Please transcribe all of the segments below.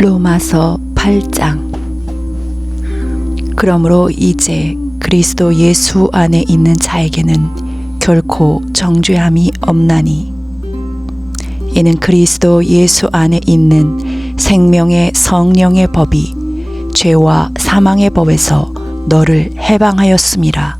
로마서 8장. 그러므로 이제 그리스도 예수 안에 있는 자에게는 결코 정죄함이 없나니 이는 그리스도 예수 안에 있는 생명의 성령의 법이 죄와 사망의 법에서 너를 해방하였음이라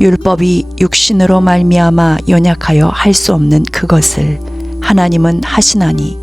율법이 육신으로 말미암아 연약하여 할 수 없는 그것을 하나님은 하시나니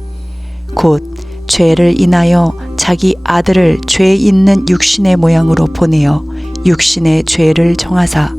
곧 죄를 인하여 자기 아들을 죄 있는 육신의 모양으로 보내어 육신의 죄를 정하사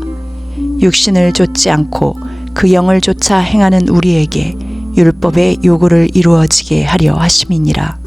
육신을 좇지 않고 그 영을 쫓아 행하는 우리에게 율법의 요구를 이루어지게 하려 하심이니라.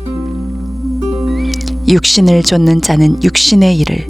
육신을 좇는 자는 육신의 일을,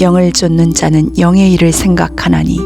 영을 좇는 자는 영의 일을 생각하나니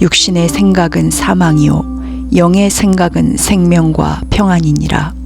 육신의 생각은 사망이요 영의 생각은 생명과 평안이니라.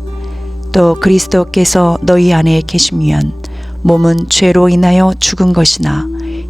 또 그리스도께서 너희 안에 계시면 몸은 죄로 인하여 죽은 것이나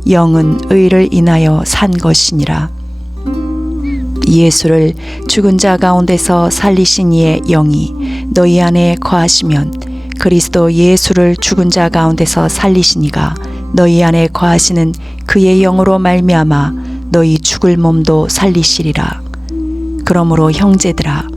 영은 의를 인하여 산 것이니라. 예수를 죽은 자 가운데서 살리신 이의 영이 너희 안에 거하시면 그리스도 예수를 죽은 자 가운데서 살리신 이가 너희 안에 거하시는 그의 영으로 말미암아 너희 죽을 몸도 살리시리라. 그러므로 형제들아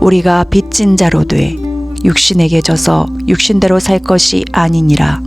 우리가 빚진 자로 돼 육신에게 져서 육신대로 살 것이 아니니라.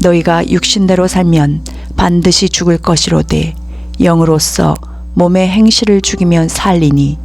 너희가 육신대로 살면 반드시 죽을 것이로되 영으로서 몸의 행실을 죽이면 살리니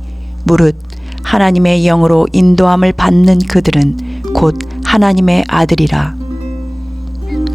무릇 하나님의 영으로 인도함을 받는 그들은 곧 하나님의 아들이라.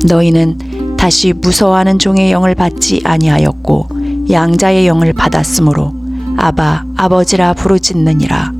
너희는 다시 무서워하는 종의 영을 받지 아니하였고 양자의 영을 받았으므로 아바 아버지라 부르짖느니라.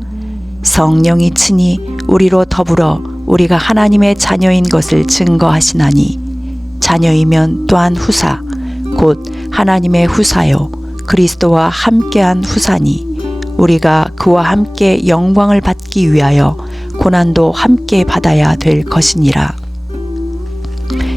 성령이 친히 우리로 더불어 우리가 하나님의 자녀인 것을 증거하시나니 자녀이면 또한 후사 곧 하나님의 후사요 그리스도와 함께한 후사니 우리가 그와 함께 영광을 받기 위하여 고난도 함께 받아야 될 것이니라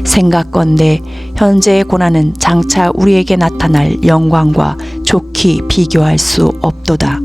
생각건대 현재의 고난은 장차 우리에게 나타날 영광과 좋게 비교할 수 없도다.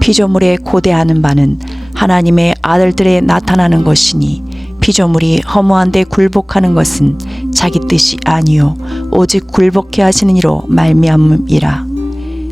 피조물에 고대하는 바는 하나님의 아들들에 나타나는 것이니 피조물이 허무한데 굴복하는 것은 자기 뜻이 아니요 오직 굴복해 하시는 이로 말미암음이라.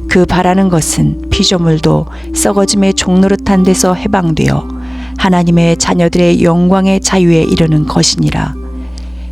그 바라는 것은 피조물도 썩어짐의 종노릇한 데서 해방되어 하나님의 자녀들의 영광의 자유에 이르는 것이니라.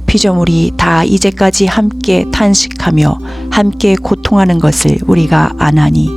피조물이 다 이제까지 함께 탄식하며 함께 고통하는 것을 우리가 아나니.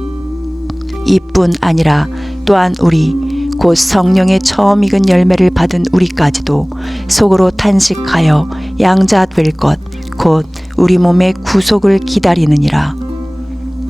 이뿐 아니라 또한 우리 곧 성령의 처음 익은 열매를 받은 우리까지도 속으로 탄식하여 양자 될 것 곧 우리 몸의 구속을 기다리느니라.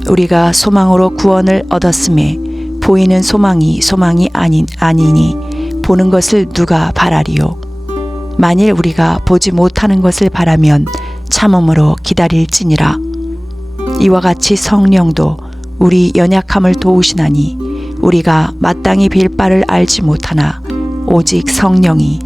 우리가 소망으로 구원을 얻었음에 보이는 소망이 소망이 아닌 아니니 보는 것을 누가 바라리요? 만일 우리가 보지 못하는 것을 바라면 참음으로 기다릴지니라. 이와 같이 성령도 우리 연약함을 도우시나니 우리가 마땅히 빌 바를 알지 못하나 오직 성령이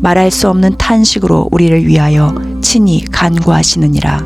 말할 수 없는 탄식으로 우리를 위하여 친히 간구하시느니라.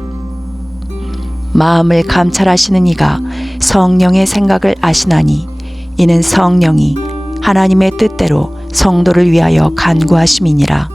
마음을 감찰하시는 이가 성령의 생각을 아시나니 이는 성령이 하나님의 뜻대로 성도를 위하여 간구하심이니라.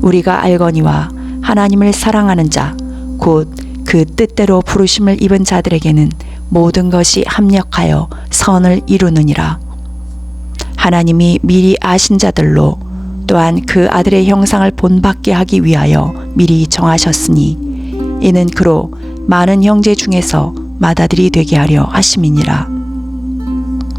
우리가 알거니와 하나님을 사랑하는 자, 곧 그 뜻대로 부르심을 입은 자들에게는 모든 것이 합력하여 선을 이루느니라. 하나님이 미리 아신 자들로 또한 그 아들의 형상을 본받게 하기 위하여 미리 정하셨으니 이는 그로 많은 형제 중에서 맏아들이 되게 하려 하심이니라.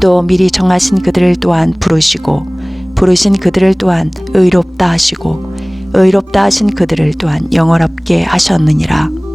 또 미리 정하신 그들을 또한 부르시고 부르신 그들을 또한 의롭다 하시고 의롭다 하신 그들을 또한 영원롭게 하셨느니라.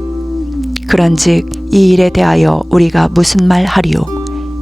그런즉 이 일에 대하여 우리가 무슨 말 하리요?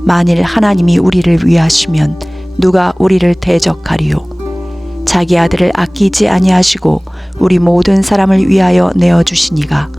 만일 하나님이 우리를 위하시면 누가 우리를 대적하리요? 자기 아들을 아끼지 아니하시고 우리 모든 사람을 위하여 내어 주시니가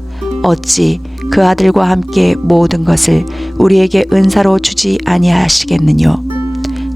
어찌 그 아들과 함께 모든 것을 우리에게 은사로 주지 아니하시겠느뇨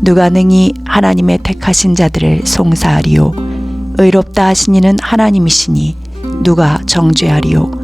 누가 능히 하나님의 택하신 자들을 송사하리요 의롭다 하신 이는 하나님이시니 누가 정죄하리요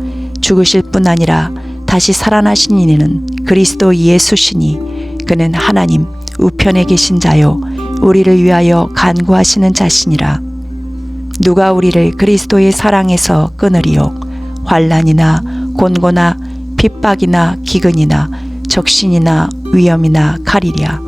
죽으실 뿐 아니라 다시 살아나신 이는 그리스도 예수시니 그는 하나님 우편에 계신 자요 우리를 위하여 간구하시는 자시니라. 누가 우리를 그리스도의 사랑에서 끊으리요? 환란이나 곤고나 핍박이나 기근이나 적신이나 위험이나 칼이랴.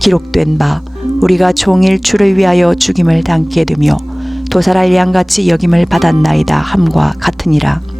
기록된 바 우리가 종일 주를 위하여 죽임을 당게 되며 도살할 양같이 여김을 받았나이다 함과 같으니라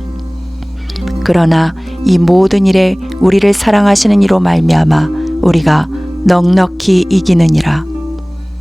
그러나 이 모든 일에 우리를 사랑하시는 이로 말미암아 우리가 넉넉히 이기느니라.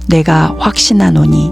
내가 확신하노니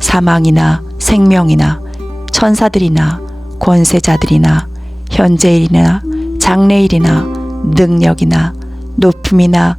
사망이나 생명이나 천사들이나 권세자들이나 현재일이나 장래일이나 능력이나 높음이나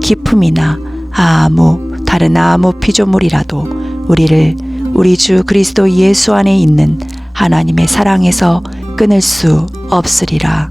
깊음이나 아무 다른 아무 피조물이라도 우리를 우리 주 그리스도 예수 안에 있는 하나님의 사랑에서 끊을 수 없으리라.